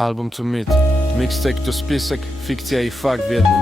Album to mit, mixtape to spisek, fikcja i fakt w jednym.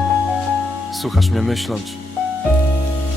Słuchasz mnie myśląc,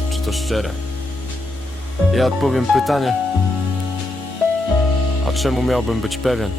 czy to szczere? Ja odpowiem pytanie A czemu miałbym być pewien?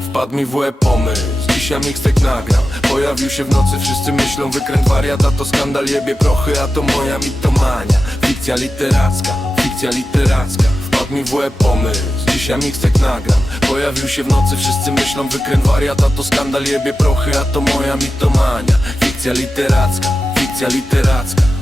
Wpadł mi w łeb pomysł, dzisiaj mixtape nagram. Pojawił się w nocy, wszyscy myślą wykręt wariat A to skandal jebie prochy, a to moja mitomania. Fikcja literacka, fikcja literacka Wpadł mi w łeb pomysł, dzisiaj mixtape nagram. Pojawił się w nocy, wszyscy myślą wykręt wariat A to skandal jebie prochy, a to moja mitomania. Fikcja literacka, fikcja literacka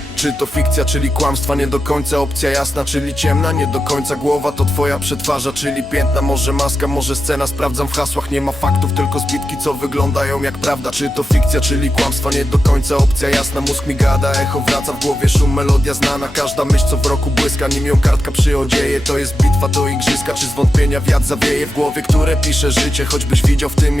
czy to fikcja, czyli kłamstwa, nie do końca opcja jasna, czyli ciemna, nie do końca głowa to twoja przetwarza, czyli piętna, może maska, może scena, sprawdzam w hasłach, nie ma faktów, tylko zbitki, co wyglądają jak prawda, czy to fikcja, czyli kłamstwa, nie do końca opcja jasna, mózg mi gada, echo wraca w głowie, szum, melodia znana, każda myśl, co w roku błyska, nim ją kartka przyodzieje, to jest bitwa, to igrzyska, czy zwątpienia wiatr zawieje w głowie, które pisze życie, choćbyś widział w tym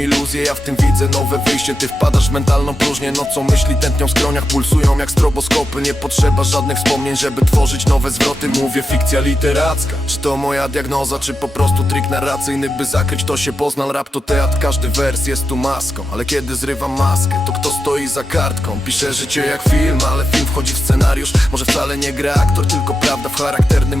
iluzję, ja w tym widzę nowe wyjście, ty wpadasz w mentalną próżnię, nocą myśli tętnią w skroniach, pulsują jak stroboskopy, nie potrzeba żadnych wspomnień, żeby tworzyć nowe zwroty. Mówię fikcja literacka. Czy to moja diagnoza, czy po prostu trik narracyjny? By zakryć to się poznał Rap to teatr, każdy wers jest tu maską. Ale kiedy zrywam maskę, to kto stoi za kartką? Piszę życie jak film, ale film wchodzi w scenariusz. Może wcale nie gra aktor, tylko prawda w charakternym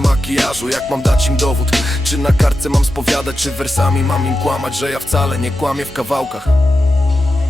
makijażu. Jak mam dać im dowód? Czy na kartce mam spowiadać, czy wersami mam im kłamać Że ja wcale nie kłamię w kawałkach?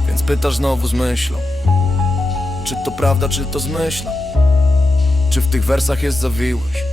Więc pytasz znowu z myślą. Czy to prawda, czy to zmyślam? Czy w tych wersach jest zawiłość?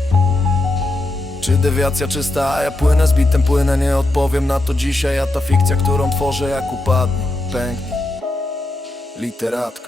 Czy dewiacja czysta, a ja płynę z bitem, płynę Nie odpowiem na to dzisiaj, a ta fikcja, którą tworzę jak upadnie, pęknie. Literatka.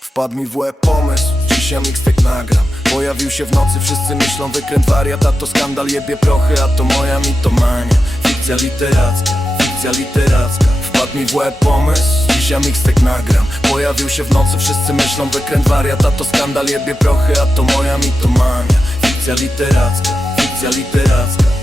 Wpadł mi w łeb pomysł, dzisiaj mixtape nagram. Pojawił się w nocy, wszyscy myślą wykręt wariat A to skandal, jebie prochy, a to moja mitomania. Fikcja literacka, fikcja literacka Wpadł mi w łeb pomysł, dzisiaj mixtape nagram. Pojawił się w nocy, wszyscy myślą wykręt wariat A to skandal, jebie prochy, a to moja mitomania. Fikcja literacka, fikcja literacka